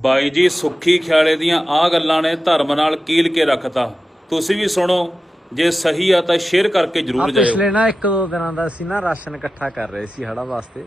ਬਾਈ ਜੀ ਸੁੱਖੀ ਖਿਆਲੇ ਦੀਆਂ ਆ ਗੱਲਾਂ ਨੇ ਧਰਮ ਨਾਲ ਕੀਲ ਕੇ ਰੱਖਤਾ। ਤੁਸੀਂ ਵੀ ਸੁਣੋ ਜੇ ਸਹੀ ਆ ਤਾਂ ਸ਼ੇਅਰ ਕਰਕੇ ਜਰੂਰ ਜਾਇਓ। ਪਿਛਲੇ ਨਾ ਇੱਕ ਦੋ ਦਿਨਾਂ ਦਾ ਸੀ ਨਾ ਰਾਸ਼ਨ ਇਕੱਠਾ ਕਰ ਰਹੇ ਸੀ ਹੜਾ ਵਾਸਤੇ।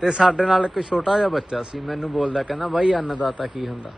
ਤੇ ਸਾਡੇ ਨਾਲ ਇੱਕ ਛੋਟਾ ਜਿਹਾ ਬੱਚਾ ਸੀ ਮੈਨੂੰ ਬੋਲਦਾ ਕਹਿੰਦਾ ਬਾਈ ਅੰਨਦਾਤਾ ਕੀ ਹੁੰਦਾ?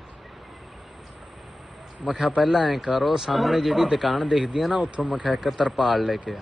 ਮੈਂ ਕਿਹਾ ਪਹਿਲਾਂ ਐ ਕਰੋ ਸਾਹਮਣੇ ਜਿਹੜੀ ਦੁਕਾਨ ਦਿਖਦੀ ਆ ਨਾ ਉੱਥੋਂ ਮੈਂ ਕਿਹਾ ਇੱਕ ਤਰਪਾਲ ਲੈ ਕੇ ਆ।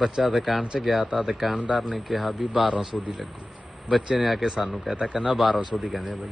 ਬੱਚਾ ਦੁਕਾਨ 'ਚ ਗਿਆ ਤਾਂ ਦੁਕਾਨਦਾਰ ਨੇ ਕਿਹਾ ਵੀ 1200 ਦੀ ਲੱਗੂ। ਬੱਚੇ ਨੇ ਆ ਕੇ ਸਾਨੂੰ ਕਹਿਤਾ, ਕਹਿੰਦਾ 1200 ਦੀ, ਕਹਿੰਦੇ ਆ ਬਾਈ।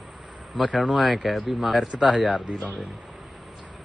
ਮੈਂ ਕਿਹਾ ਉਹਨੂੰ ਐ ਕਹਿ ਵੀ ਮਾਰ 'ਚ ਤਾਂ 1000 ਦੀ ਲਾਉਂਦੇ ਨੇ।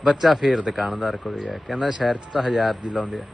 ਬੱਚਾ ਫੇਰ ਦੁਕਾਨਦਾਰ ਕੋਲ ਗਿਆ ਕਹਿੰਦਾ ਸ਼ਹਿਰ 'ਚ ਤਾਂ 1000 ਦੀ ਲਾਉਂਦੇ ਆ।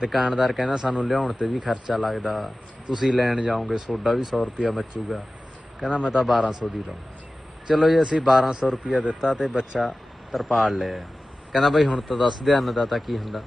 ਦੁਕਾਨਦਾਰ ਕਹਿੰਦਾ ਸਾਨੂੰ ਲਿਆਉਣ ਤੇ ਵੀ ਖਰਚਾ ਲੱਗਦਾ, ਤੁਸੀਂ ਲੈਣ ਜਾਓਗੇ, ਸੋਡਾ ਵੀ 100 ਰੁਪਿਆ ਬਚੂਗਾ। ਕਹਿੰਦਾ ਮੈਂ ਤਾਂ 1200 ਦੀ ਲਾਉਂ ਚਲੋ ਜੀ, ਅਸੀਂ 1200 ਰੁਪਿਆ ਦਿੱਤਾ ਤੇ ਬੱਚਾ ਤਰਪਾਲ ਲਿਆ ਕਹਿੰਦਾ ਬਈ ਹੁਣ ਤਾਂ ਦੱਸ ਦੇ, ਅੰਨ ਦਾ ਤਾਂ ਕੀ ਹੁੰਦਾ।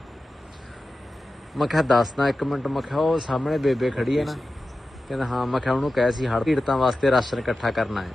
ਮੈਂ ਕਿਹਾ ਦੱਸਦਾ ਇੱਕ ਮਿੰਟ, ਮੈਂ ਕਿਹਾ ਉਹ ਸਾਹਮਣੇ ਬੇਬੇ ਖੜੀ ਹੈ ਨਾ। ਕਹਿੰਦਾ ਹਾਂ ਮੈਂ ਕਿਹਾ ਉਹਨੂੰ ਕਹਿ ਸੀ ਹੜ ਪੀੜਤਾਂ ਵਾਸਤੇ ਰਾਸ਼ਨ ਇਕੱਠਾ ਕਰਨਾ ਹੈ।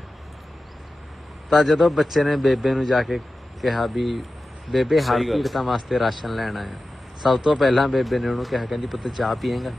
ਤਾਂ ਜਦੋਂ ਬੱਚੇ ਨੇ ਬੇਬੇ ਨੂੰ ਜਾ ਕੇ ਕਿਹਾ ਵੀ ਬੇਬੇ ਹੜ। ਪੀੜਤਾਂ ਵਾਸਤੇ ਰਾਸ਼ਨ ਲੈਣਾ ਹੈ ਸਭ ਤੋਂ ਪਹਿਲਾਂ ਬੇਬੇ ਨੇ ਉਹਨੂੰ ਕਿਹਾ ਕਹਿੰਦੀ ਪੁੱਤ ਚਾਹ ਪੀਏਗਾ?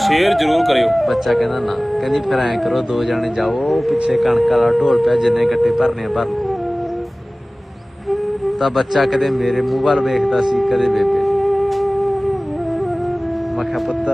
ਸ਼ੇਅਰ ਜਰੂਰ ਕਰਿਓ। ਬੱਚਾ ਕਹਿੰਦਾ ਨਾ। ਕਹਿੰਦੀ ਫਿਰ ਐਂ ਕਰੋ ਦੋ ਜਣੇ ਜਾਓ ਪਿੱਛੇ ਕਣਕ ਵਾਲਾ ਢੋਲ ਪਿਆ ਜਿੰਨੇ ਗੱਟੇ ਭਰਨੇ ਭਰ ਲਓ। ਤਾਂ ਬੱਚਾ ਕਦੇ ਮੇਰੇ ਮੂੰਹ ਵੱਲ ਵੇਖਦਾ ਸੀ ਕਦੇ ਬੇਬੇ ਮੈਂ ਕਿਹਾ ਪੁੱਤ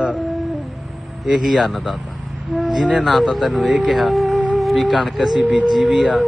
ਇਹੀ ਅੰਨਦਾਤਾ। ਜਿਹਨੇ ਨਾ ਤਾਂ ਤੈਨੂੰ ਇਹ ਕਿਹਾ ਵੀ ਕਣਕ ਅਸੀਂ ਬੀਜੀ ਵੀ ਆ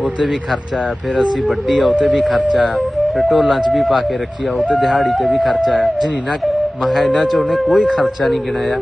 ਉਤੇ ਵੀ ਖਰਚਾ ਆ, ਫਿਰ ਅਸੀਂ ਵੱਡੀ ਆ ਉਤੇ ਵੀ ਖਰਚਾ ਆ, ਫਿਰ ਢੋਲਾਂ 'ਚ ਵੀ ਪਾ ਕੇ ਰੱਖੀ ਆ ਉਤੇ ਦਿਹਾੜੀ ਤੇ ਵੀ ਖਰਚਾ ਆ। ਜਨੀਨਾ ਮਹਾ 'ਚ ਉਹਨੇ ਕੋਈ ਖਰਚਾ ਨਹੀਂ ਗਿਣਾਇਆ।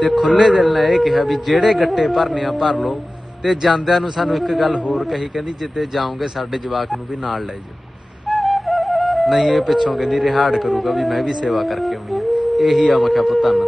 ਤੇ ਖੁੱਲੇ ਦਿਲ ਨਾਲ ਇਹ ਕਿਹਾ ਵੀ ਜਿਹੜੇ ਗੱਟੇ ਭਰਨੇ ਆ, ਭਰ ਲਓ। ਤੇ ਜਾਂਦਿਆਂ ਨੂੰ ਸਾਨੂੰ ਇੱਕ ਗੱਲ ਹੋਰ ਕਹੀ, ਕਹਿੰਦੀ ਜਿੱਦੇ ਜਾਓਗੇ ਸਾਡੇ ਜਵਾਕ ਨੂੰ ਵੀ ਨਾਲ ਲੈ ਜਾਓ ਨਹੀਂ, ਇਹ ਪਿੱਛੋਂ ਕਹਿੰਦੀ ਰਿਹਾੜ ਕਰੂਗਾ ਵੀ ਮੈਂ ਵੀ ਸੇਵਾ ਕਰਕੇ ਆਉਣੀ ਆ। ਇਹੀ ਆ ਮੈਂ ਕਿਹਾ ਪੁੱਤਾਂ ਦਾ